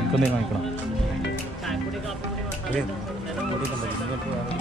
इनको देखा इनको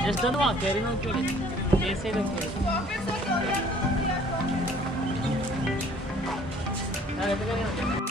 जस्ट अनु आके रिनो क्यों ले ऐसे ही रखो यार ऐसे करेंगे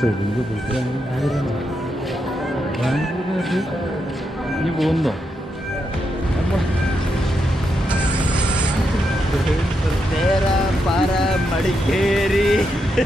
തെലുങ്ക് പോയിട്ട് ബാംഗ്ലൂരിലേക്ക് ഇനി പോകുന്നോ. Madikeri K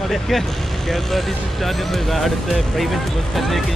S R T C സ്റ്റാൻഡിൽ നിന്ന് ഇതാ അടുത്ത പ്രൈവറ്റ് ബസ് സ്റ്റാൻഡിലേക്ക്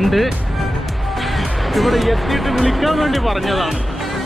ഫ്രണ്ട് ഇവിടെ എത്തിയിട്ട് വിളിക്കാൻ വേണ്ടി പറഞ്ഞതാണ്.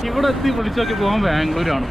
ഇവിടെ എത്തി വിളിച്ചൊക്കെ പോകാൻ ബാംഗ്ലൂരാണ്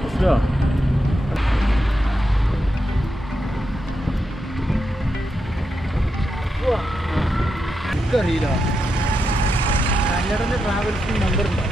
മനസ്സിലായോ? അറിയില്ല കന്നഡന്റെ ട്രാവൽസിന് നമ്പർ ഉണ്ടോ?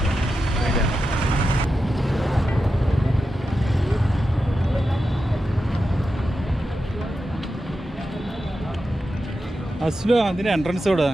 അസ്ലു അതിന് എൻട്രൻസ് ഇവിടെ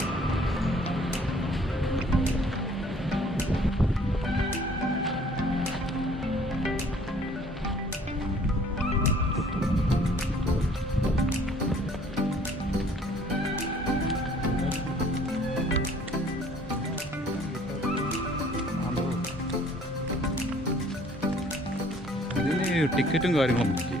ടിക്കറ്റും കാര്യങ്ങളും ബുക്ക് ചെയ്യും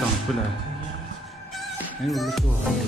തണുപ്പില്ലേ? അതിന് ഉള്ളിൽ വാങ്ങി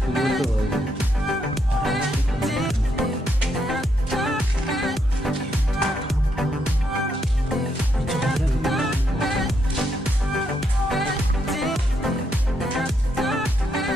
ഇതുപോലത്തെ വാങ്ങി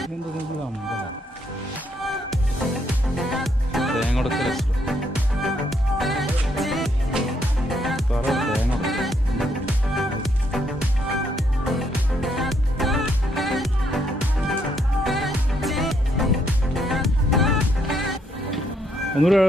ఎందుకు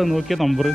നോക്കിയ നമ്പർ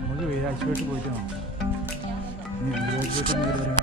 നമുക്ക് വീരാഴ്ചയായിട്ട് പോയിട്ട് വീരാഴ്ചയായിട്ട്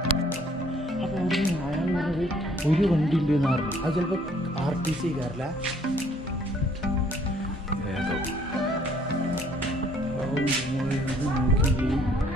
ഒരു വണ്ടി ഉണ്ട് എന്ന് പറഞ്ഞു അത് ചിലപ്പോ ആർ ടി സി കയറില്ല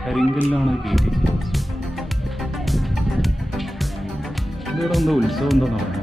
കരിങ്കല്ലാണ് കയറ്റി എന്തോ ഉത്സവം എന്താ നടക്കുന്നത്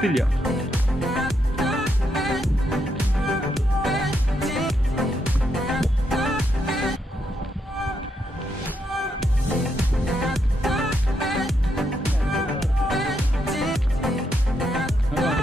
ഒരു വൃത്തില്ല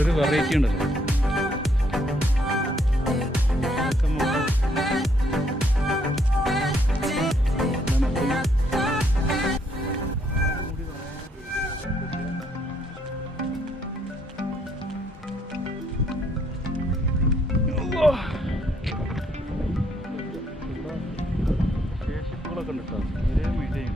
ഒരു വെറൈറ്റി ഉണ്ടല്ലോ.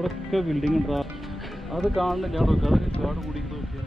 ഇവിടൊക്കെ ബിൽഡിംഗ് ഉണ്ടാ? അത് കാണുന്നില്ല അതൊക്കെ അതൊക്കെ കാട് കൂടി നോക്കിയാൽ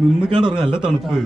നിന്ന് കാണാൻ നല്ല തണുപ്പ്.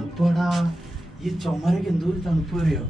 ഈ ചുമരക്ക് എന്തോ ഒരു തണുപ്പ് അറിയോ?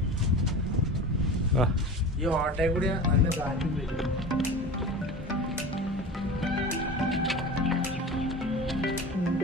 ഈ ഓട്ടയെ കൂടിയാ നല്ല കാറ്റും വരും.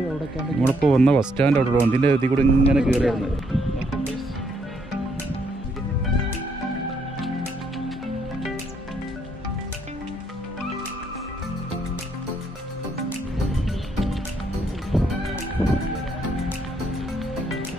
നമ്മളിപ്പോ വന്ന ബസ് സ്റ്റാൻഡ് അവിടെ ഇതിന്റെ ഇതിൽ കൂടെ ഇങ്ങനെ കയറിയാണ്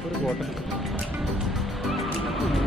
ഒരു കോട്ടൺ.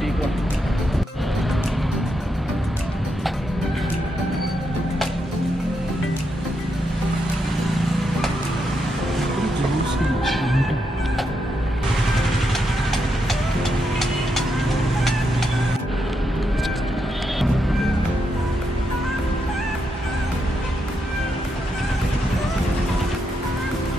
വന്ന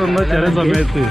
ചില സമയത്ത്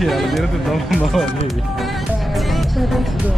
ഇയാളെ തിന്നാൻ വന്നാ പറഞ്ഞത് നമുക്ക്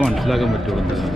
മനസ്സിലാക്കാൻ പറ്റുള്ളൂ എന്താണ്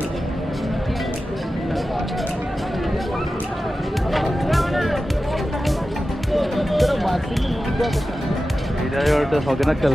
ധൈര്യമായിട്ട് ഹൊഗനക്കൽ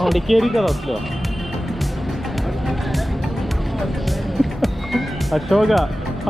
മടിക്കേരിക്കത് അസ്ലോ അശോക.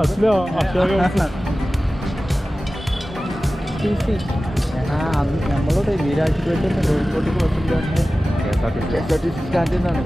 അസ്ലോ അശോക നമ്മളോട് വീരാഴ്ചപ്പേട്ട് കോഴിക്കോട്ടേക്ക് ബസ്സിൽ തന്നെ K S R T C സ്റ്റാൻഡിൽ നിന്നാണ്.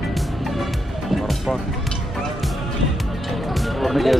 ഉറപ്പാണ്. പോയതാണ്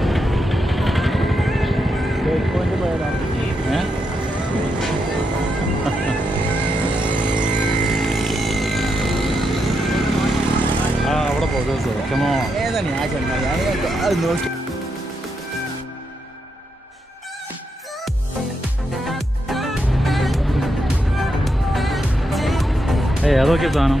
ഏതൊക്കെ സാധനം.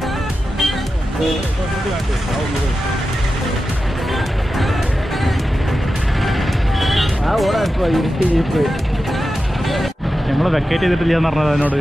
നമ്മൾ വെക്കേറ്റ് ചെയ്തിട്ടില്ല എന്ന് പറഞ്ഞത് അതിനോട്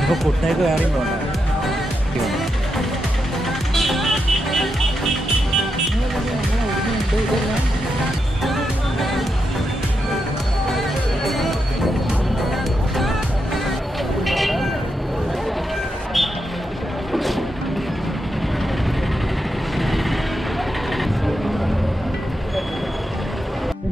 ഇപ്പൊ പുട്ടേക്ക് വേറെയും പോണ്ട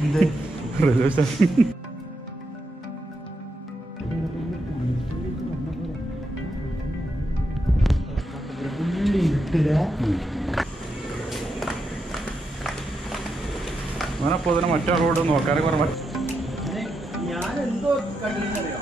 എന്ത്? റെയിൽവേ സ്റ്റേഷൻ മറ്റേ റോഡ് ഞാൻ എന്തോ കണ്ടിരുന്നറിയോ?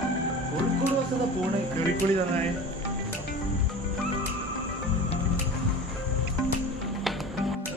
കോഴിക്കോട് ബസ് പോണ് കെറിക്കുളി തന്നെ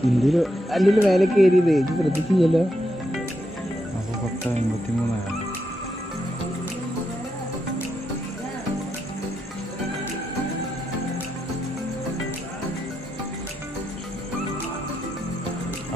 ഇന്ത്യയിൽ അല്ലെങ്കിൽ മേലെ കയറിയത് ഇത് ശ്രദ്ധിച്ചില്ലല്ലോ. അപ്പോൾ പത്ത് അമ്പത്തി മൂന്നായിരം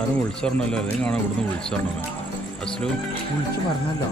ആരും വിളിച്ചറിഞ്ഞല്ലോ അല്ലെങ്കിൽ കാണാൻ ഇവിടുന്ന് വിളിച്ചറിഞ്ഞത്? അസ്ലു? വിളിച്ചു പറഞ്ഞല്ലോ.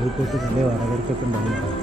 കോഴിക്കോട്ട് നല്ല വറവർക്കൊക്കെ ഉണ്ടാവുന്നതാണ്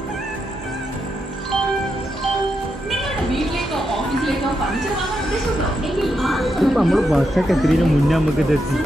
ഇപ്പൊ നമ്മൾ ബസ്സൊക്കെ എത്തിയതിന് മുന്നേ നമുക്ക് ഇതെത്തി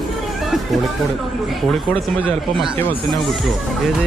കോഴിക്കോട് കോഴിക്കോട് എത്തുമ്പോൾ ചിലപ്പോൾ മറ്റേ ബസ്സിനെ കിട്ടുമോ ഏത്?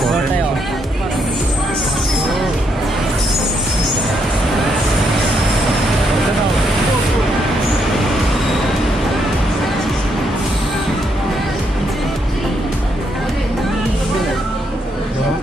കോട്ടയോ.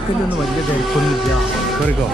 ലോക്കലൊന്നും വലിയ തിരക്കൊന്നുമില്ല കയറിക്കോ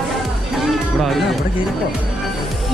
ഇവിടെ ആരും ഇവിടെ കയറിക്കോ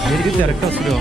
എനിക്ക് തിരക്കോ അസ്ലോ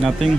നത്തിങ്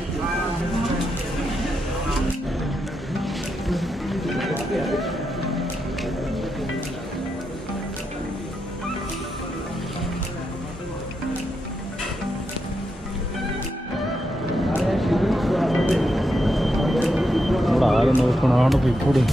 ഇവിടെ നോക്കണം. ആണ് പോയിക്കൂടെ.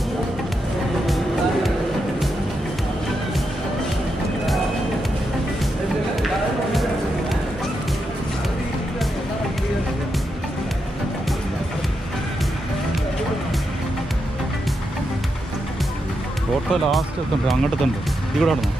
ഓട്ടോ ലാസ്റ്റ് അങ്ങോട്ട് തന്നെ ഇവിടെ നടന്നു?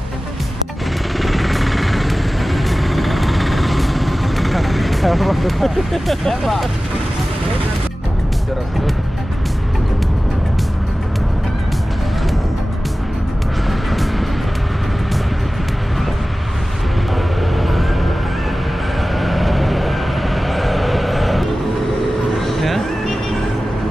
ചോറുണ്ടാവുന്നതാണ്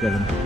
കിടന്നു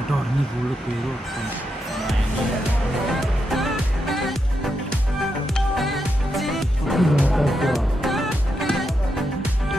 ഉടഞ്ഞ് ഫുള്ള് പേര്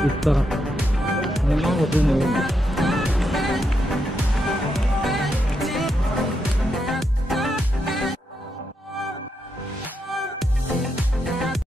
ഇത്ര.